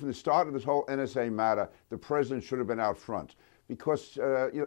from the start of this whole NSA matter, the president should have been out front. Because uh, you know,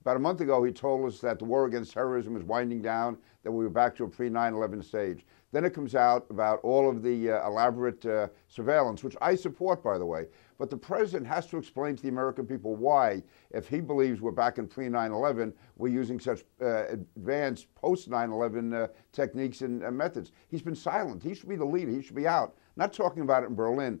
about a month ago he told us that the war against terrorism was winding down, that we were back to a pre 9 11 stage. Then it comes out about all of the uh, elaborate uh, surveillance, which I support, by the way. But the president has to explain to the American people why, if he believes we're back in pre 9 11, we're using such uh, advanced post 9 11 uh, techniques and uh, methods. He's been silent. He should be the leader. He should be out, not talking about it in Berlin,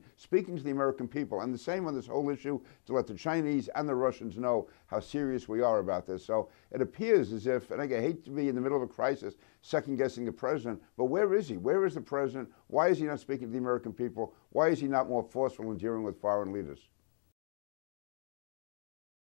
speaking to the American people. And the same on this whole issue to let the Chinese and the Russians know how serious we are about this. So it appears as if, and I hate to be in the middle of a crisis, second guessing the president, but where is he? Where is the president? Why is he not speaking to the American people? Why is he not more forceful in dealing with foreign leaders?